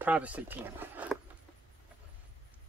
privacy tent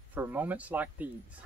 for moments like these.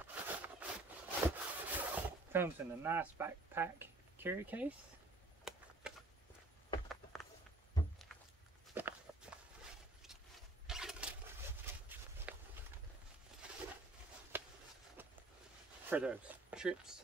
Comes in a nice backpack carry case. For those trips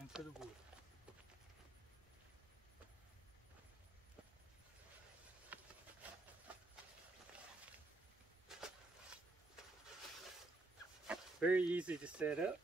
into the woods. Very easy to set up.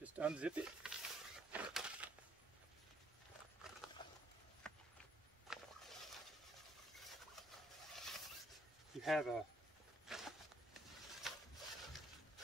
Just unzip it. You have a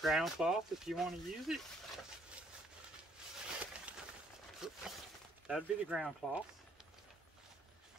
ground cloth if you want to use it. That would be the ground cloth.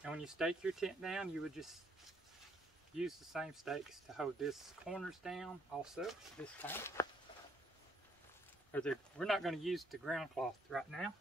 And when you stake your tent down, you would just use the same stakes to hold this corners down also this time. We're not going to use the ground cloth right now.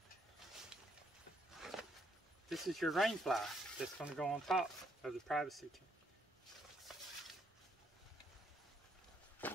This is your rain fly that's going to go on top of the privacy tent.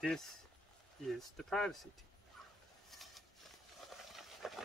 This is the privacy tent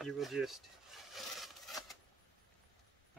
you will just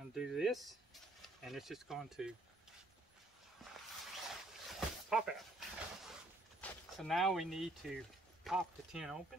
undo this and it's just going to pop out. So now we need to pop the tin open.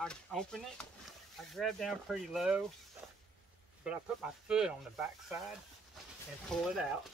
I open it, I grab down pretty low, but I put my foot on the back side and pull it out.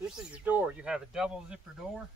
This is your door. You have a double zipper door.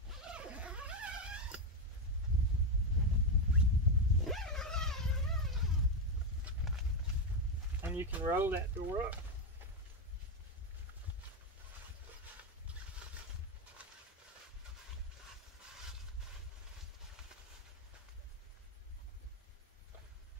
And you can roll that door up.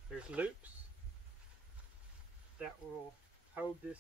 There's loops that will hold this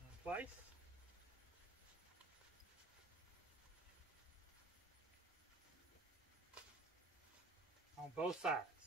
in place. on both sides.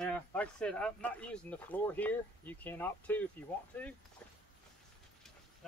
Now, like I said, I'm not using the floor here. You can opt to if you want to.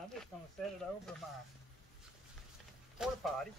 I'm just going to set it over my porta potty.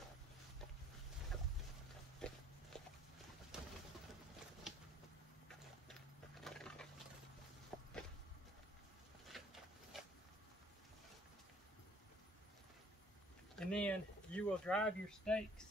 And then you will drive your stakes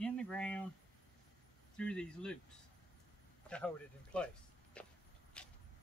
in the ground through these loops to hold it in place.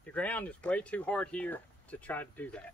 The ground is way too hard here to try to do that.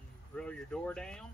You roll your door down.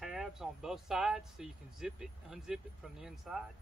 There's tabs on both sides so you can zip it, unzip it from the inside.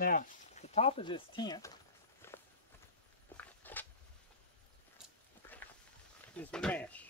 Now, the top of this tent is mesh.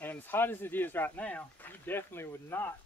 And as hot as it is right now, you definitely would not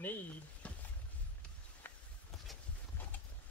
need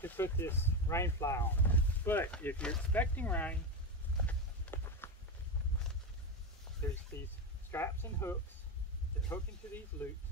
to put this rain fly on. But if you're expecting rain, there's these straps and hooks that hook into these loops.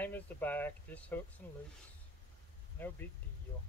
Same as the back, just hooks and loops. No big deal.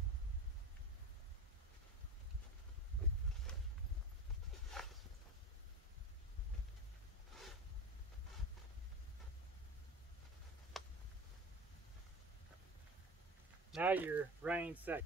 Now you're rain safe.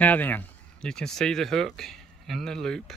Now then, you can see the hook in the loop.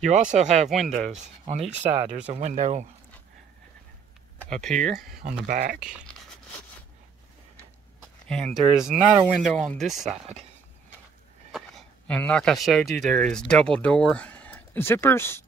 You also have windows on each side. There's a window up here on the back. And there is not a window on this side. And like I showed you, there is double door zippers.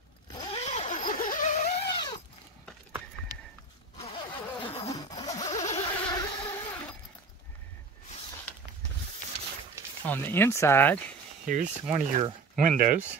On the inside, here's one of your windows.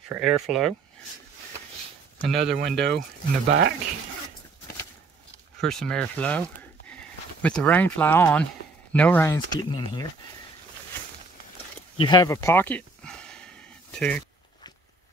For airflow. Another window in the back for some airflow. With the rain fly on, no rain's getting in here. You have a pocket to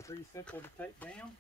pretty simple to take down.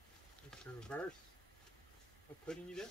It's the reverse of putting it up.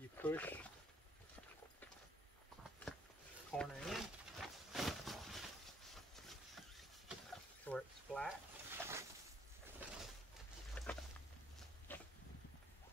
you push. Corner in. So it's flat.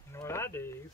And what I do?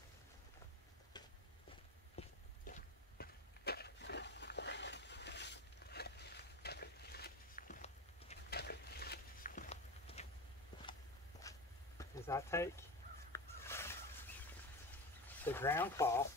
Is I take the ground cloth.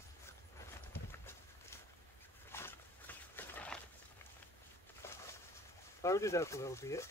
Load it up a little bit.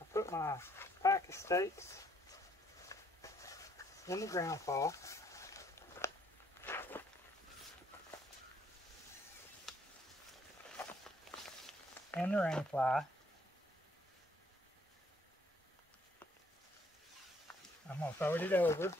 I put my pack of stakes in the ground fall. And the rain fly. Gonna fold it over.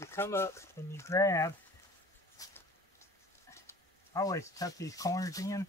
You come up and you grab, I always tuck these corners in.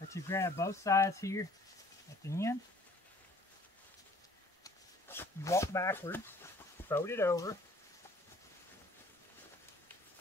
But you grab both sides here at the end. You walk backwards, fold it over.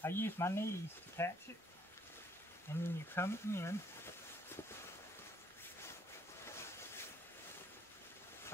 I use my knees to catch it. And then you come in.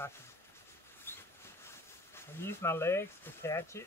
I, I use my legs to catch it.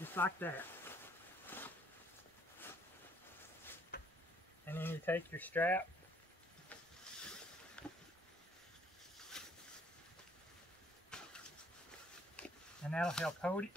Just like that. And then you take your strap and that'll help hold it.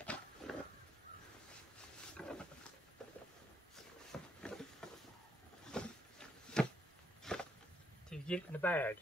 Get in the bag.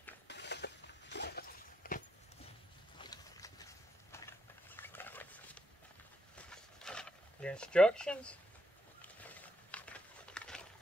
The instructions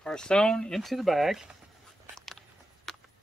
are sewn into the bag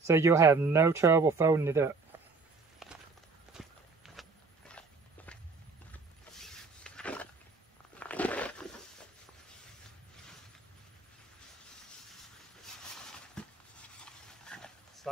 so you'll have no trouble folding it up.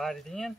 Slide it in.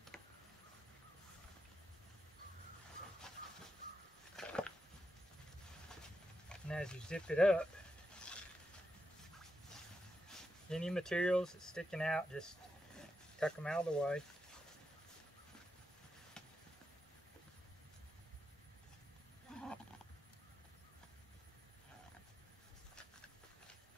And as you zip it up, any materials that's sticking out, just tuck them out of the way.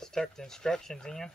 Just tuck the instructions in.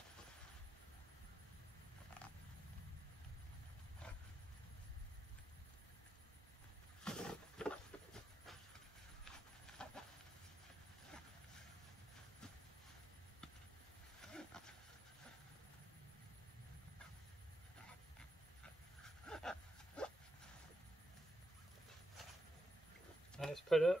This put up.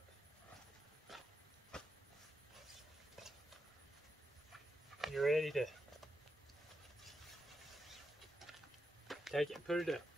You're ready to take it and put it up.